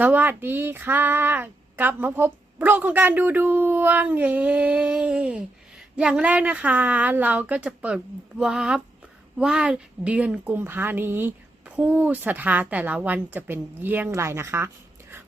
สวัสดีค่ะ กลับมาพบโลกของการดูดวง เย้อย่างแรกนะคะ เราก็จะเปิดวาร์ปว่าเดือนกุมภานี้ ผู้ศรัทธาแต่ละวันจะเป็นเยี่ยงไรนะคะ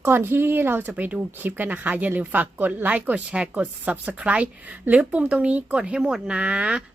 ก่อนที่เราจะไปดูคลิปกันนะคะ อย่าลืมฝากกดไลค์กดแชร์กด Subscribe หรือปุ่มตรงนี้กดให้หมดนะ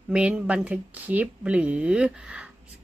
เมนบันทึกคลิปหรือ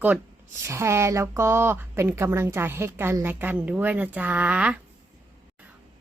กด แชร์แล้วก็เป็นกำลังใจให้กันและกันด้วยนะจ๊ะ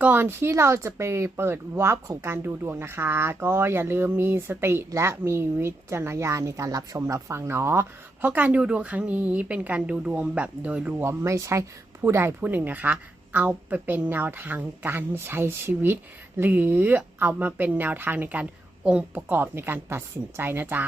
ก่อนที่เราจะไปเปิดวับของการดูดวงนะคะ ก็อย่าลืมมีสติและมีวิจารณญาณในการรับชมรับฟังเนาะ เพราะการดูดวงครั้งนี้เป็นการดูดวงแบบโดยรวมไม่ใช่ผู้ใดผู้หนึ่งนะคะเอาไปเป็นแนวทางการใช้ชีวิต หรือเอามาเป็นแนวทางในการองค์ประกอบในการตัดสินใจนะจ๊ะ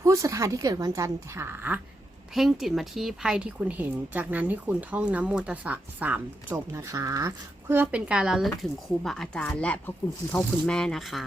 ผู้สถานที่เกิดวันจันทร์ขาเพ่งจิตมาที่ไพ่ที่คุณเห็น จากนั้นที่คุณท่องน้ำโมตัสสะสามจบนะคะ เพื่อเป็นการระลึกถึงครูบาอาจารย์ และพระคุณคุณพ่อคุณแม่นะคะ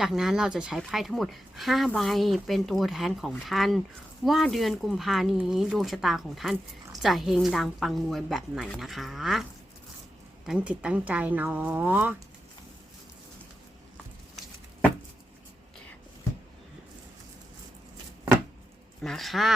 จากนั้นเราจะใช้ไพ่ทั้งหมด 5 ใบเป็นตัวแทนของท่าน ว่าเดือนกุมภานี้ดวงชะตาของท่านจะเฮงดังปังรวยแบบไหนนะคะ ตั้งจิตตั้งใจเนาะ มาค่ะ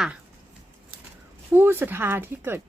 ผู้ศรัทธาที่เกิด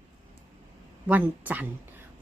วันจันทร์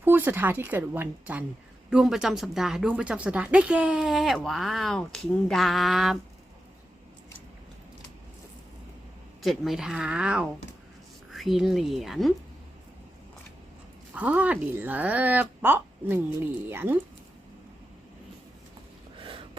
ผู้ศรัทธาที่เกิดวันจันทร์ ดวงประจำสัปดาห์ ดวงประจำสัปดาห์ได้แก่ ว้าว คิงดาบเจ็ดไม้เท้าควีนเหรียญพ่อดีเลิฟเปาะหนึ่งเหรียญ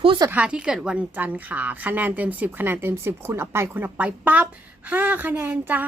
ผู้ศรัทธาที่เกิดวันจันทร์ค่ะคะแนนเต็มสิบคะแนนเต็มสิบคุณเอาไปคุณเอาไปปั๊บห้าคะแนนจ้า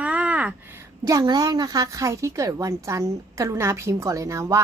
อย่างแรกนะคะ ใครที่เกิดวันจันทร์กรุณาพิมพ์ก่อนเลยนะว่า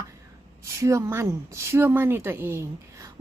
เชื่อมั่น เชื่อมั่นในตัวเอง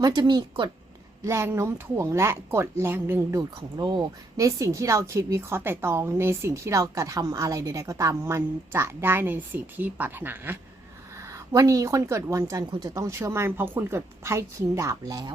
มันจะมีกฎแรงโน้มถ่วงและกฎแรงดึงดูดของโลก ในสิ่งที่เราคิดวิเคราะห์แต่ตอง ในสิ่งที่เรากระทำอะไรใดๆก็ตาม มันจะได้ในสิ่งที่ปรารถนา วันนี้คนเกิดวันจันทร์คุณจะต้องเชื่อมั่น เพราะคุณเกิดไพ่คิงดาบแล้ว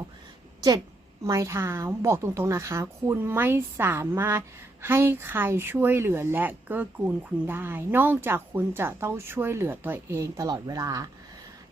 เจ็ดไม้เท้าบอกตรงๆนะคะ คุณไม่สามารถให้ใครช่วยเหลือและเกื้อกูลคุณได้ นอกจากคุณจะต้องช่วยเหลือตัวเองตลอดเวลา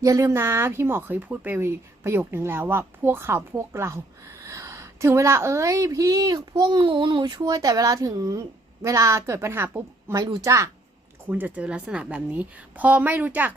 อย่าลืมนะ พี่หมอเคยพูดไปประโยคนึงแล้วว่า พวกเขาพวกเรา ถึงเวลาเอ้ย พี่พวกหนูหนูช่วย แต่เวลาถึงเวลาเกิดปัญหาปุ๊บไม่รู้จัก คุณจะเจอลักษณะแบบนี้ พอไม่รู้จัก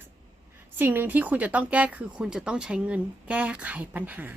สิ่งหนึ่งที่คุณจะต้องแก้คือ คุณจะต้องใช้เงินแก้ไขปัญหา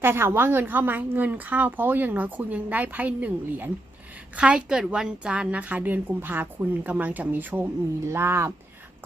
แต่ถามว่าเงินเข้าไหมเงินเข้า เพราะอย่างน้อยคุณยังได้ไพ่หนึ่งเหรียญใครเกิดวันจันทร์นะคะ เดือนกุมภาคุณกำลังจะมีโชคมีลาบ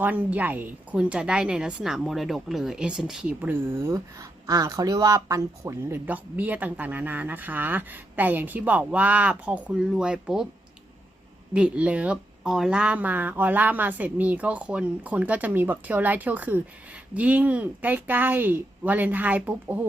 ก้อนใหญ่คุณจะได้ในลักษณะมรดกหรือเอเซนทีฟหรืออ่าเขาเรียกว่าปันผลหรือดอกเบี้ยต่างๆ นานานะคะ แต่อย่างที่บอกว่าพอคุณรวยปุ๊บดิดเลิฟออร่ามาออร่ามาเสร็จมีก็คนคนก็จะมีแบบเที่ยวไล่เที่ยวคือ ยิ่งใกล้ๆวาเลนไทน์ปุ๊บ โอ้โห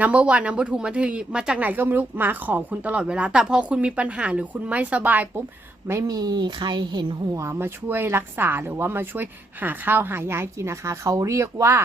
number one number two มาทีมาจากไหนก็ไม่รู้มาของคุณตลอดเวลา แต่พอคุณมีปัญหาหรือคุณไม่สบายปุ๊บไม่มีใครเห็นหัวมาช่วยรักษาหรือว่ามาช่วยหาข้าวหายายกินนะคะ เขาเรียกว่า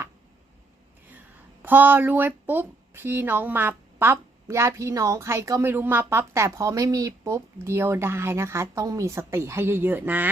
พอรวยปุ๊บ พี่น้องมาปั๊บญาติพี่น้องใครก็ไม่รู้มาปั๊บแต่พอไม่มีปุ๊บเดียวดายนะคะ ต้องมีสติให้เยอะๆนะ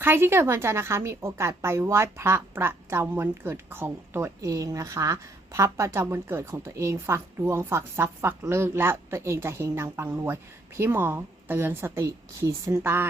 ใครที่เกิดวันจันทร์นะคะ มีโอกาสไปไหว้พระประจำวันเกิดของตัวเองนะคะ พับประจำวันเกิดของตัวเองฝักดวงฝักทรัพย์ฝักเลิก และตัวเองจะเฮงดังปังรวย พี่หมอเตือนสติขีดเส้นใต้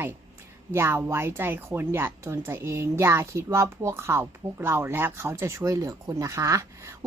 อย่าไว้ใจคนอย่าจนใจเอง อย่าคิดว่าพวกเขาพวกเราและเขาจะช่วยเหลือคุณนะคะ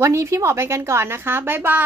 วันนี้พี่หมอไปกันก่อนนะคะ บ๊ายบา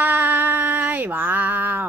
ย ว้าว